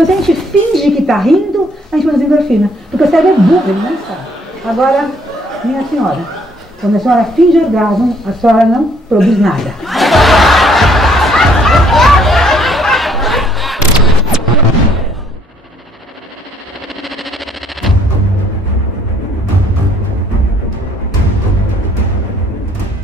Então se a gente finge que está rindo, a gente produz endorfina. Porque o cérebro é burro, ele não sabe. Agora, minha senhora, quando a senhora finge orgasmo, a senhora não produz nada.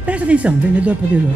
Presta atenção, vendedor poderoso.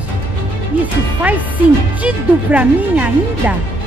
Isso faz sentido pra mim ainda?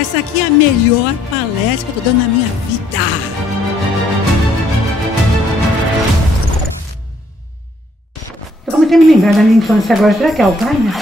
Essa aqui é a melhor palestra que eu tô dando na minha vida. Eu comecei a me lembrar da minha infância agora. Será que é Alzheimer?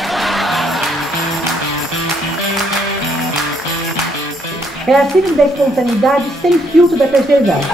É a síndrome da espontaneidade sem filtro da terceira idade.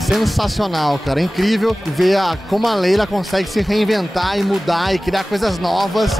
Sensacional, cara. É incrível ver a, como a Leila consegue se reinventar e mudar e criar coisas novas.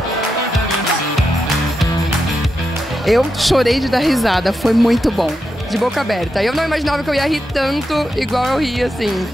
Eu chorei de dar risada, foi muito bom. De boca aberta. Eu não imaginava que eu ia rir tanto igual eu ri, assim.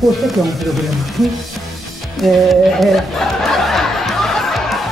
Você que é um programa. É, é,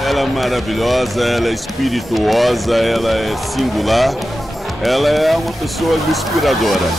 Ela é maravilhosa, ela é espirituosa, ela é singular, ela é uma pessoa inspiradora.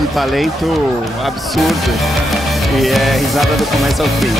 um talento absurdo e é risada do começo ao fim.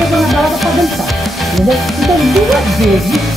eu vou na balada pra dançar. Entendeu? Então duas vezes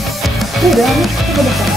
Udah, udah.